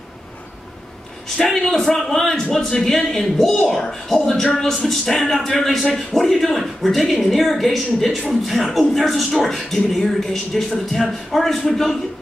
Standing on the front lines once again in war. All the journalists would stand out there and they say, What are you doing? We're digging an irrigation ditch for the town. Oh, there's a story. Digging an irrigation ditch for the town. Artists would go,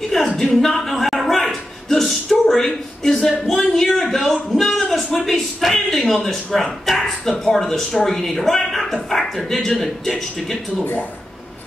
You guys do not know how to write. The story is that one year ago, none of us would be standing on this ground. That's the part of the story you need to write, not the fact they're digging a ditch to get to the water.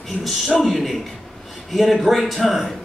He was so unique. He had a great time.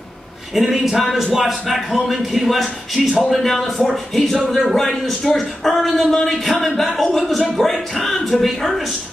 In the meantime, his wife's back home in Key West. She's holding down the fort. He's over there writing the stories, earning the money, coming back. Oh, it was a great time to be Ernest.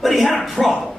But he had a problem.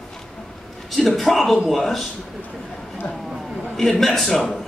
See, the problem was he had met someone.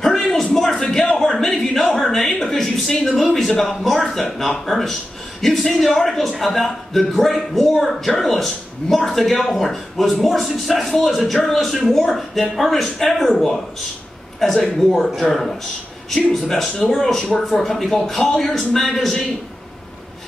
Her name was Martha Gellhorn. Many of you know her name because you've seen the movies about Martha, not Ernest. You've seen the articles about the great war journalist, Martha Gellhorn, was more successful as a journalist in war than Ernest ever was as a war journalist. She was the best in the world. She worked for a company called Collier's Magazine.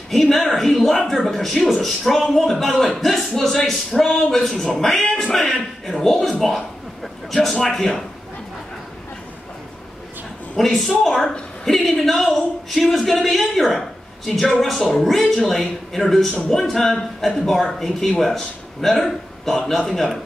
He met her. He loved her because she was a strong woman. By the way, this was a strong, this was a man's man in a woman's body. Just like him. When he saw her, he didn't even know she was going to be in Europe. See, Joe Russell originally introduced him one time at the bar in Key West. Met her, thought nothing of it.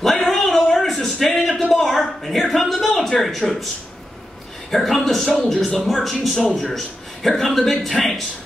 Later on, old Ernest is standing at the bar, and here come the military troops. Here come the soldiers, the marching soldiers. Here come the big tanks.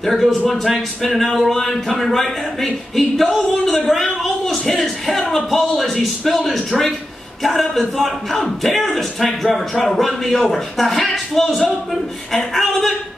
There goes one tank spinning out of the line, coming right at me. He dove onto the ground, almost hit his head on a pole as he spilled his drink. Got up and thought, how dare this tank driver try to run me over? The hatch flows open, and out of it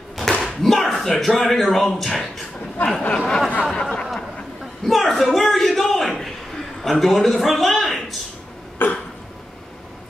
Martha driving her own tank. Martha, where are you going? I'm going to the front lines.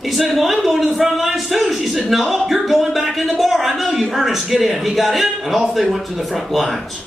He said, Well, I'm going to the front lines too. She said, No, you're going back in the bar. I know you. Ernest, get in. He got in, and off they went to the front lines.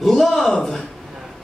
Love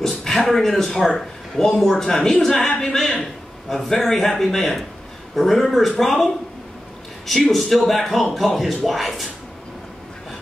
was pattering in his heart one more time. He was a happy man, a very happy man. But remember his problem? She was still back home, called his wife.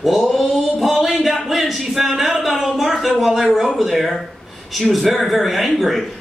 Well, Pauline got wind. She found out about old Martha while they were over there. She was very, very angry.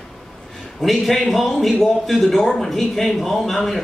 When he came home, he walked through the door. When he came home, I mean,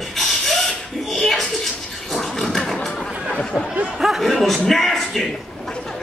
it was nasty.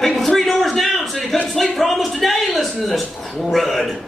People three doors down said he couldn't sleep for almost a day listening to this crud.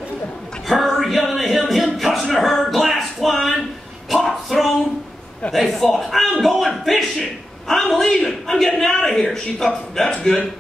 Her yelling at him, him cussing at her, glass flying, pot thrown. They fought. I'm going fishing. I'm leaving. I'm getting out of here. She thought, that's good.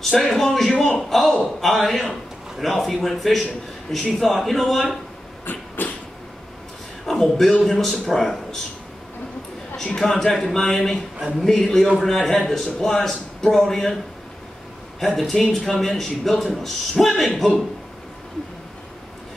Stay as long as you want. Oh, I am. And off he went fishing. And she thought, you know what? I'm going to build him a surprise. She contacted Miami, immediately overnight had the supplies brought in, had the teams come in, and she built him a swimming pool.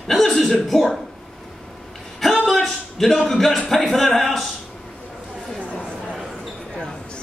Now this is important. How much did Uncle Gus pay for that house?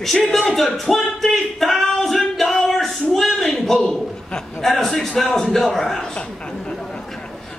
She built a $20,000 swimming pool at a $6,000 house.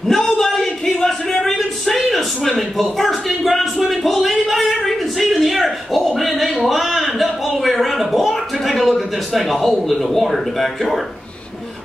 Nobody in Key West had ever even seen a swimming pool. First in-ground swimming pool anybody ever even seen in the area. Oh man, they lined up all the way around the block to take a look at this thing, a hole in the water in the backyard.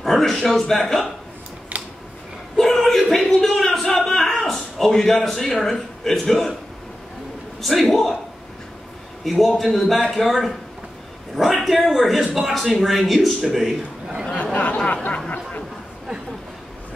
Ernest shows back up. What are all you people doing outside my house? Oh, you got to see, Ernest. It's good. See what? He walked into the backyard, and right there where his boxing ring used to be,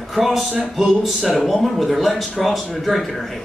across that pool sat a woman with her legs crossed and a drink in her hand.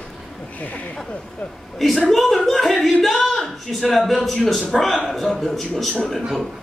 He said, Woman, what have you done? She said, I built you a surprise. I built you a swimming pool.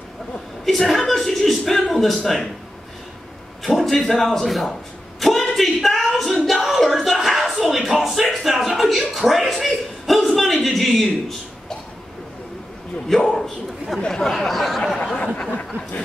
He said, How much did you spend on this thing? $20,000. $20,000? The house only cost 6,000. Are you crazy? Whose money did you use? Yours.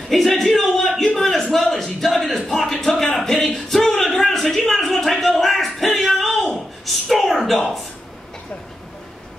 he said, You know what? You might as well, as he dug in his pocket, took out a penny, threw it on the ground, said, You might as well take the last penny I own. Stormed off.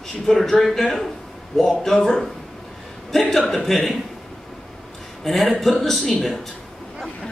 She put her drink down, walked over, picked up the penny, and had it put in the cement.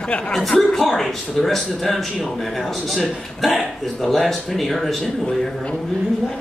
And threw parties for the rest of the time she owned that house and said, That is the last penny Ernest Hemingway ever owned in his life.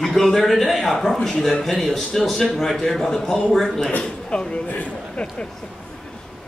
you go there today, I promise you that penny is still sitting right there by the pole where it landed. Oh, really?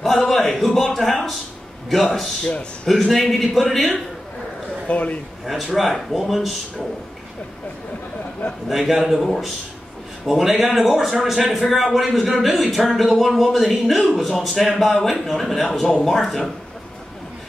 by the way, who bought the house? Gus. Gus. Whose name did he put it in? Pauline. That's right. Woman scorned. And they got a divorce. Well, when they got a divorce, Ernest had to figure out what he was going to do. He turned to the one woman that he knew was on standby waiting on him, and that was old Martha.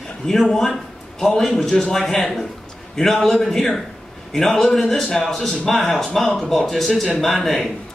And you know what? Pauline was just like Hadley. You're not living here. You're not living in this house. This is my house. My uncle bought this. It's in my name.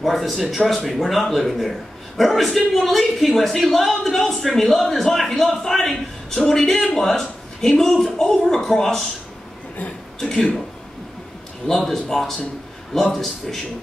Martha said, Trust me, we're not living there. But Ernest didn't want to leave Key West. He loved the Gulf Stream. He loved his life. He loved fighting. So what he did was, he moved over across to Cuba. He loved his boxing loved his fishing.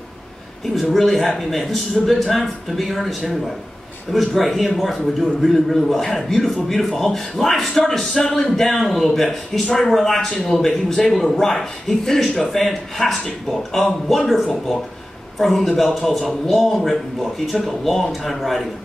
He was a really happy man. This was a good time to be Ernest Hemingway. It was great. He and Martha were doing really, really well. Had a beautiful, beautiful home. Life started settling down a little bit. He started relaxing a little bit. He was able to write. He finished a fantastic book, a wonderful book, For Whom the Bell Tolls, a long written book. He took a long time writing it.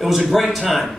It was a great time.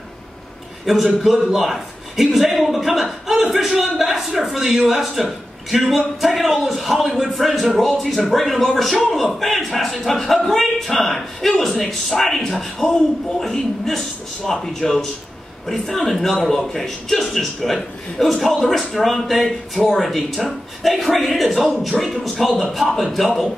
It was a good life. He was able to become an unofficial ambassador for the U.S. to Cuba, taking all those Hollywood friends and royalties and bringing them over, showing them a fantastic time, a great time. It was an exciting time. Oh boy, he missed the Sloppy Joes. But he found another location, just as good. It was called the Ristorante Floridita. They created its own drink. It was called the Papa Double.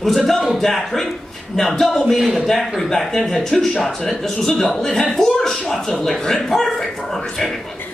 It was a double daiquiri. Now, double meaning a daiquiri back then had two shots in it. This was a double. It had four shots of liquor in it. Perfect for understanding.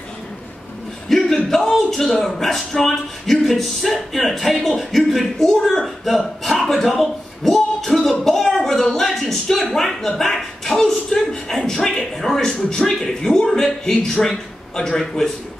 You could go to the restaurant, you could sit in a table, you could order the Papa Double, walk to the bar where the legend stood right in the back, toast him, and drink it. And Ernest would drink it. If you ordered it, he'd drink a drink with you.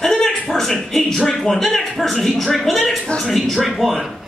And the next person, he'd drink one. The next person, he'd drink one. The next person, he'd drink one.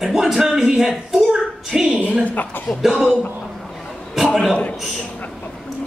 At one time, he had 14 double Papa Doubles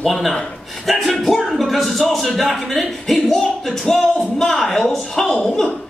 one night. That's important because it's also documented. He walked the 12 miles home,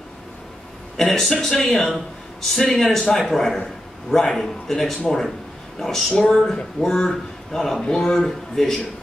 and at 6 a.m., sitting at his typewriter, writing the next morning. Not a slurred word, not a blurred vision.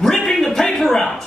Ripping the paper out,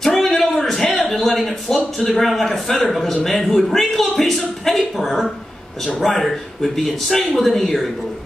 throwing it over his head and letting it float to the ground like a feather because a man who would wrinkle a piece of paper as a writer would be insane within a year, he believed.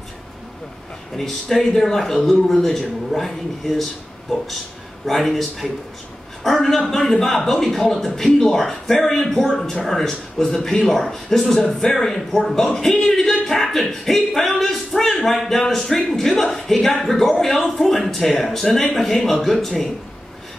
And he stayed there like a little religion, writing his books, writing his papers. Earned enough money to buy a boat, he called it the Pilar. Very important to Ernest was the Pilar. This was a very important boat. He needed a good captain. He found his friend right down the street in Cuba. He got Gregorio Fuentes, and they became a good team.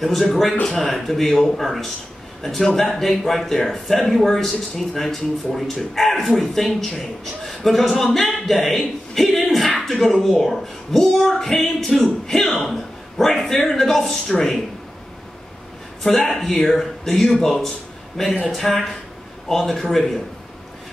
It was a great time to be old Ernest until that date right there, February 16, 1942. Everything changed because on that day, he didn't have to go to war. War came to him right there in the Gulf Stream. For that year, the U boats made an attack on the Caribbean.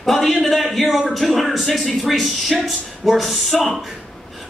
By the end of that year, over 263 ships were sunk.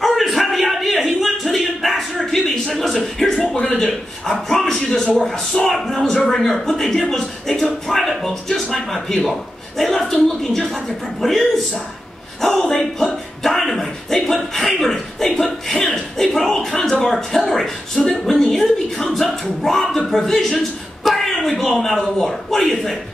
Ernest had the idea. He went to the ambassador of Cuba. He said, Listen, here's what we're going to do. I promise you this will work. I saw it when I was over in Europe. What they did was they took private boats, just like my Pilar. They left them looking just like they're put inside. Oh, they put dynamite, they put hand grenades, they put cannons, they put all kinds of artillery so that when the enemy comes up to rob the provisions, bam, we blow them out of the water. What do you think?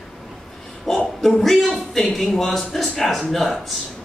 Well, the real thinking was this guy's nuts.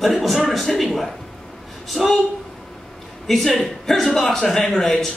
But it was Ernest Hemingway. So he said, Here's a box of hand grenades.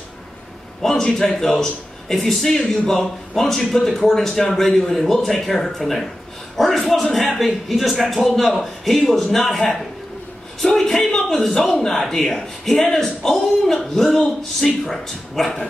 Why don't you take those? If you see a U boat, why don't you put the coordinates down, radio it, and we'll take care of it from there. Ernest wasn't happy. He just got told no. He was not happy. So he came up with his own idea. He had his own little secret weapon.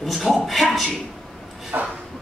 It was called Patchy.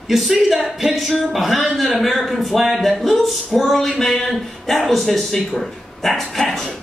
You see that picture behind that American flag, that little squirrely man? That was his secret. That's Patchy.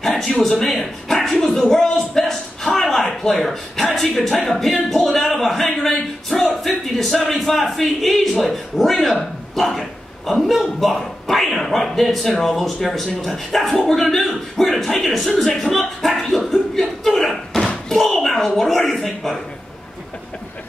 Patchy was a man. Patchy was the world's best jai alai player. Patchy could take a pin, pull it out of a hand grenade, throw it 50 to 75 feet easily, ring a bucket, a milk bucket, bam, right dead center almost every single time. That's what we're going to do. We're going to take it as soon as they come up, pack it, throw it up, blow them out of the water. What do you think, buddy?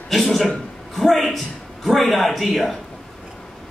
This was a great, great idea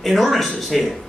in Ernest's head.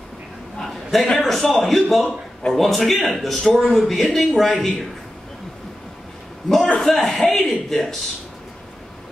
They never saw a U-boat, or once again, the story would be ending right here. Martha hated this.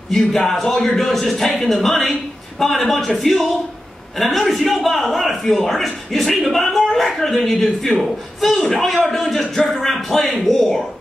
You guys, all you're doing is just taking the money, buying a bunch of fuel, and I notice you don't buy a lot of fuel, Ernest. You seem to buy more liquor than you do fuel. Food, all y'all are doing is just drift around playing war.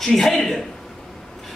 She hated it.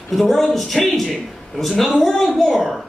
But the world was changing. There was another world war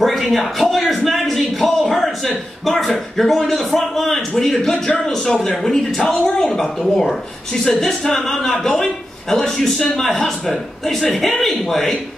breaking out. Collier's magazine called her and said, Martha, you're going to the front lines. We need a good journalist over there. We need to tell the world about the war. She said, this time I'm not going unless you send my husband. They said, Hemingway?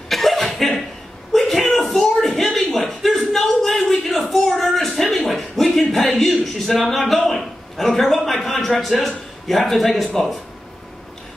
We can't afford Hemingway. There's no way we can afford Ernest Hemingway. We can pay you. She said, I'm not going. I don't care what my contract says. You have to take us both.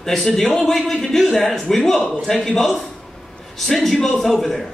They said, the only way we can do that is we will. We'll take you both, send you both over there.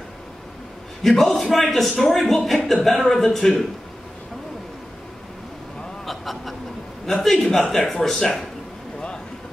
You both write the story, we'll pick the better of the two. Now think about that for a second.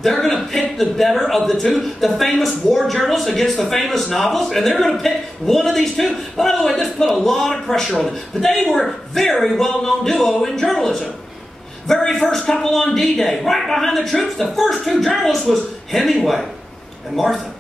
They're going to pick the better of the two, the famous war journalist against the famous novelist, and they're going to pick one of these two. By the way, this put a lot of pressure on them. But they were very well-known duo in journalism. Very first couple on D-Day, right behind the troops, the first two journalists was Hemingway and Martha.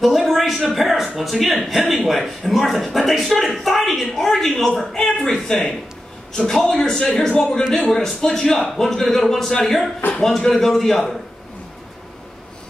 The liberation of Paris, once again, Hemingway and Martha. But they started fighting and arguing over everything. So Collier said, here's what we're going to do. We're going to split you up. One's going to go to one side of Europe, one's going to go to the other.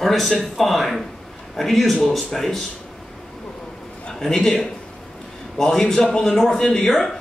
Ernest said, fine. I could use a little space. And he did. While he was up on the north end of Europe,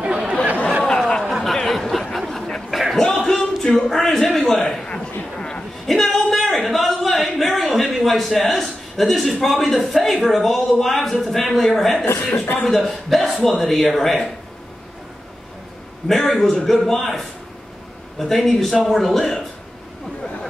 welcome to Ernest Hemingway. He met old Mary. And by the way, Mariel Hemingway says that this is probably the favorite of all the wives that the family ever had. They say it's probably the best one that he ever had. Mary was a good wife, but they needed somewhere to live.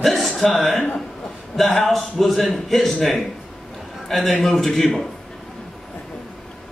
This time, the house was in his name, and they moved to Cuba.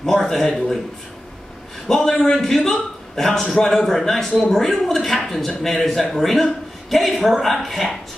Martha had to leave. While they were in Cuba, the house was right over a nice little marina. One of the captains that managed that marina gave her a cat.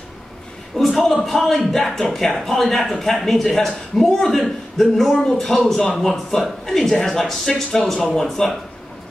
It was called a polydactyl cat. A polydactyl cat means it has more than the normal toes on one foot. That means it has like six toes on one foot.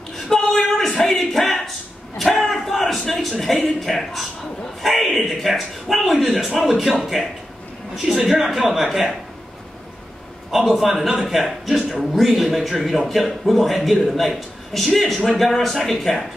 By the way, Ernest hated cats. Terrified of snakes and hated cats. Hated the cats. Why don't we do this? Why don't we kill the cat? She said, You're not killing my cat. I'll go find another cat just to really make sure you don't kill it. We're going to have to get it a mate. And she did. She went and got her a second cat.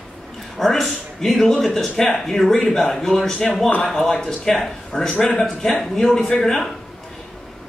Ernest, you need to look at this cat. You need to read about it. You'll understand why I like this cat. Ernest read about the cat, and you know what he figured out?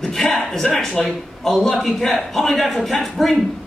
The cat is actually a lucky cat. Polydactyl cats bring,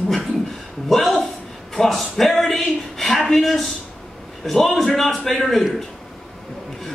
bring wealth, prosperity, happiness, as long as they're not spayed or neutered.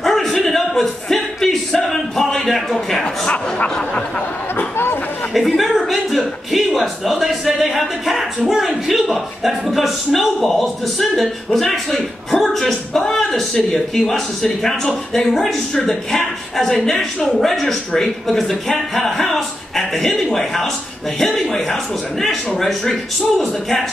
Ernest ended up with 57 polydactyl cats. if you've ever been to Key West, though, they say they have the cats, and we're in Cuba. That's because Snowball's descendant was actually purchased by the city of Key West, the city council. They registered the cat as a national registry because the cat had a house at the Hemingway house. The Hemingway house was a national registry, so was the cat's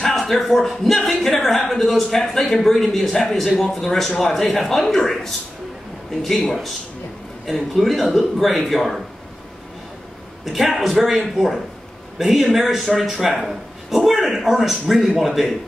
house. Therefore, nothing can ever happen to those cats. They can breed and be as happy as they want for the rest of their lives. They have hundreds in Key West, and including a little graveyard. The cat was very important, but he and Mary started traveling. But where did Ernest really want to be?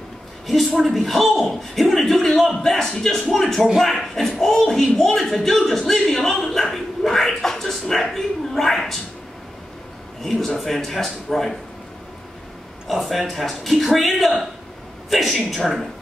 He just wanted to be home. He wanted to do what he loved best. He just wanted to write. That's all he wanted to do. Just leave me alone and let me write. Just let me write. And he was a fantastic writer. A fantastic. He created a fishing tournament.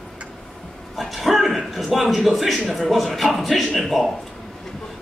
A tournament, because why would you go fishing if there wasn't a competition involved?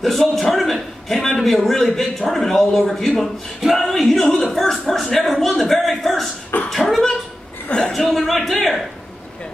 This whole tournament came out to be a really big tournament all over Cuba. By the way, you know who the first person ever won the very first tournament? That gentleman right there.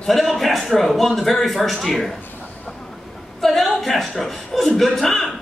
Fidel Castro won the very first year. Fidel Castro. It was a good time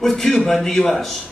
with Cuba and the U.S.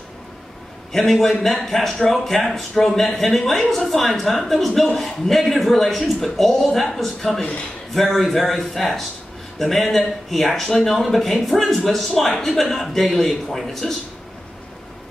Hemingway met Castro. Castro met Hemingway. It was a fine time. There was no negative relations, but all that was coming very, very fast the man that he actually known and became friends with slightly, but not daily acquaintances.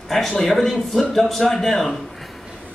Actually, everything flipped upside down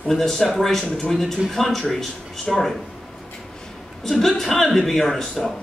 when the separation between the two countries started. It was a good time to be Ernest, though,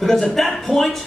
because at that point,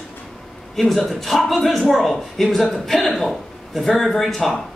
he was at the top of his world. He was at the pinnacle, the very, very top.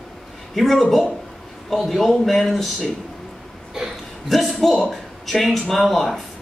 He wrote a book called The Old Man in the Sea. This book changed my life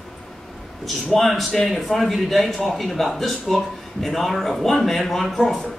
which is why I'm standing in front of you today talking about this book in honor of one man, Ron Crawford.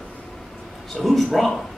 So who's Ron?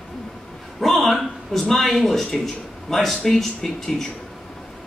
Ron was my English teacher, my speech teacher.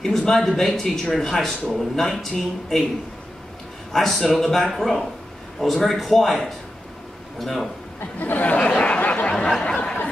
He was my debate teacher in high school in 1980. I sat on the back row. I was very quiet. I know.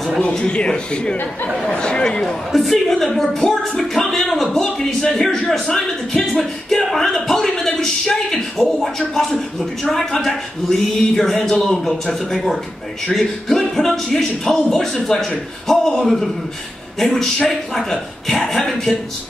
was a little too yeah, quick, people. Sure. sure you are. But see, when the reports would come in on a book and he said, here's your assignment, the kids would get up behind the podium and they would shake and, oh, watch your posture, look at your eye contact, leave your hands alone, don't touch the paperwork, make sure you, good pronunciation, tone, voice inflection. Oh, they would shake like a cat having kittens.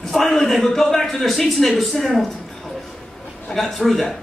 And finally, they would go back to their seats and they would sit down. I got through that.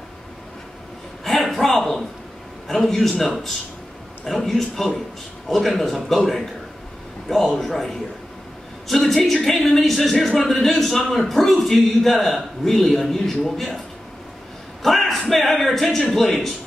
I had a problem. I don't use notes. I don't use podiums. I look at him as a boat anchor. Y'all is right here. So the teacher came to him and he says, Here's what I'm going to do, son. I'm going to prove to you you got a really unusual gift. Class, may I have your attention, please?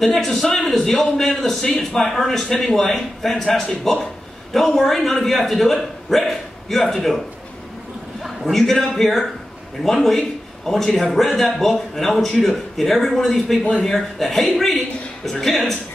The next assignment is The Old Man of the Sea. It's by Ernest Hemingway. Fantastic book. Don't worry, none of you have to do it. Rick, you have to do it. When you get up here in one week, I want you to have read that book, and I want you to get every one of these people in here that hate reading, because they're kids,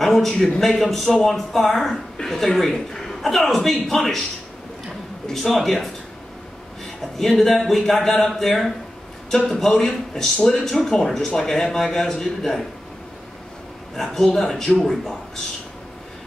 I want you to make them so on fire that they read it. I thought I was being punished. But he saw a gift. At the end of that week, I got up there, took the podium, and slid it to a corner, just like I had my guys do today. And I pulled out a jewelry box.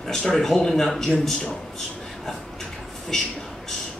And I started holding out gemstones. I took out fishing hooks.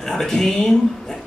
And I became that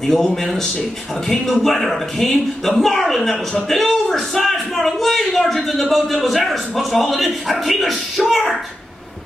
the old man in the sea. I became the weather. I became the marlin that was hooked. The oversized marlin, way larger than the boat that was ever supposed to haul it in. I became a shark,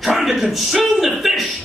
trying to consume the fish,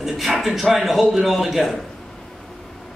and the captain trying to hold it all together.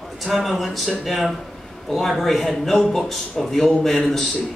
By the time I went and sat down, the library had no books of the old man in the sea.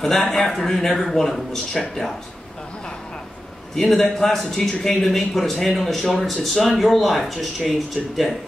For that afternoon, every one of them was checked out. At the end of that class, the teacher came to me, put his hand on his shoulder, and said, Son, your life just changed today.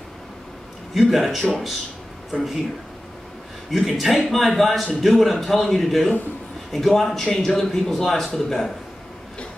You've got a choice from here. You can take my advice and do what I'm telling you to do and go out and change other people's lives for the better.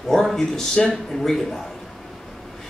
Or you can sit and read about it.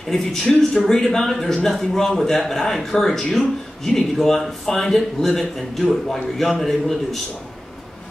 And if you choose to read about it, there's nothing wrong with that, but I encourage you, you need to go out and find it, live it, and do it while you're young and able to do so.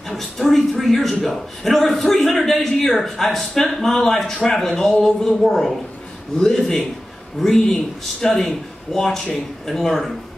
That was 33 years ago. And over 300 days a year, I've spent my life traveling all over the world, living, reading, studying, watching, and learning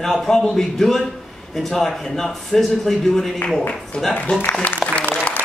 and I'll probably do it until I cannot physically do it anymore. For so that book changed my life.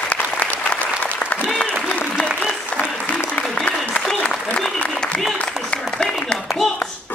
Man, if we could get this kind of teaching again in school, and we could get kids to start picking up books.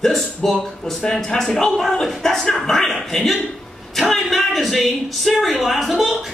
This book was fantastic. Oh, by the way, that's not my opinion. Time Magazine serialized the book.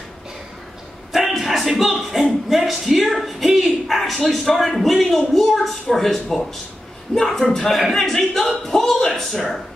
Fantastic book. And next year, he actually started winning awards for his books. Not from Time Magazine, the Pulitzer.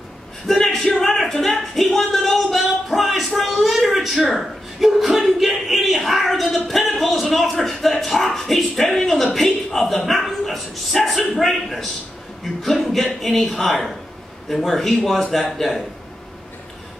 The next year, right after that, he won the Nobel Prize for Literature. You couldn't get any higher than the pinnacle as an author. The top, he's standing on the peak of the mountain of success and greatness. You couldn't get any higher than where he was that day.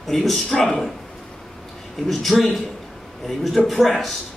But he was struggling. He was drinking. And he was depressed.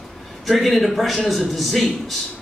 Drinking and depression is a disease.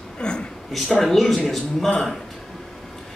He started losing his mind.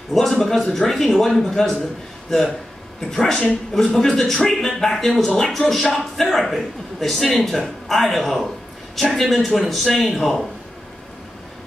It wasn't because of the drinking. It wasn't because of the, the depression. It was because the treatment back then was electroshock therapy. They sent him to Idaho, checked him into an insane home.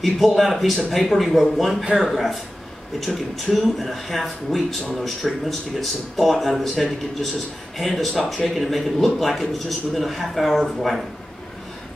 He pulled out a piece of paper and he wrote one paragraph. It took him two and a half weeks on those treatments to get some thought out of his head, to get just his hand to stop shaking and make it look like it was just within a half hour of writing.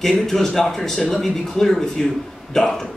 Gave it to his doctor and said, Let me be clear with you, doctor.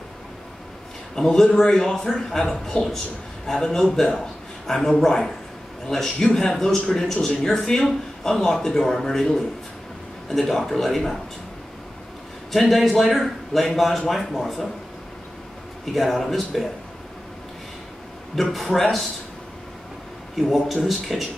I'm a literary author. I have a Pulitzer. I have a Nobel. I'm a writer. Unless you have those credentials in your field, unlock the door. I'm ready to leave. And the doctor let him out. Ten days later, laying by his wife Martha, he got out of his bed. Depressed, he walked to his kitchen.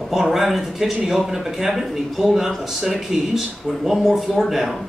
Upon arriving at the kitchen, he opened up a cabinet and he pulled out a set of keys, went one more floor down,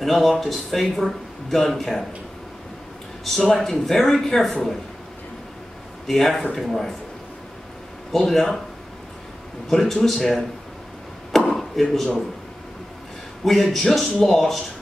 and unlocked his favorite gun cabinet, selecting very carefully the African rifle pulled it out, and put it to his head. It was over. We had just lost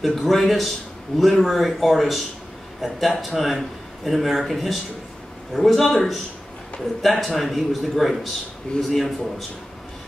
the greatest literary artist at that time in American history. There was others, but at that time he was the greatest. He was the influencer.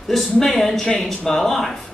This man changed my life.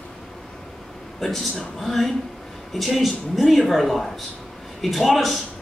But it's just not mine. He changed many of our lives. He taught us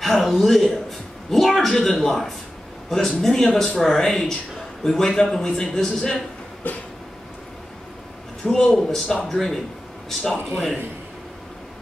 how to live larger than life. Because many of us, for our age, we wake up and we think this is it. I'm too old to stop dreaming, to stop planning.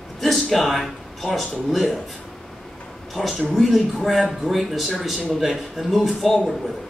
But this guy taught us to live, taught us to really grab greatness every single day and move forward with it.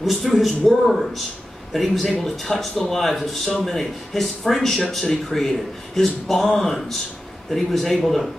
It was through his words that he was able to touch the lives of so many. His friendships that he created, his bonds that he was able to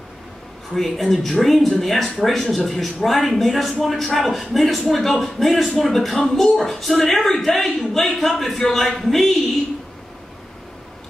create. And the dreams and the aspirations of his writing made us want to travel, made us want to go, made us want to become more. So that every day you wake up, if you're like me,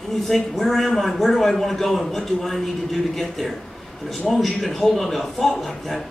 and you think, where am I? Where do I want to go? And what do I need to do to get there? And as long as you can hold on to a thought like that,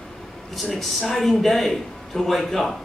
it's an exciting day to wake up.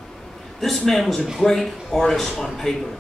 This man was a great artist on paper.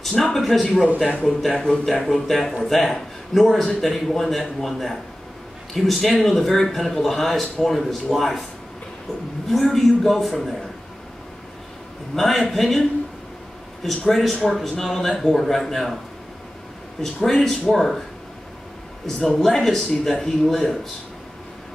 It's not because he wrote that, wrote that, wrote that, wrote that, or that, nor is it that he won that and won that. He was standing on the very pinnacle, the highest point of his life. But where do you go from there? In my opinion, his greatest work is not on that board right now. His greatest work is the legacy that he lives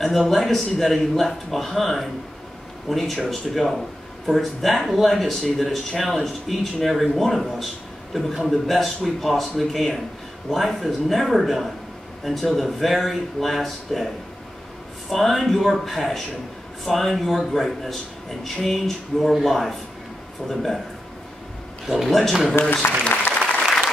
and the legacy that he left behind when he chose to go. For it's that legacy that has challenged each and every one of us to become the best we possibly can. Life is never done until the very last day. Find your passion, find your greatness, and change your life for the better. The Legend of Ernest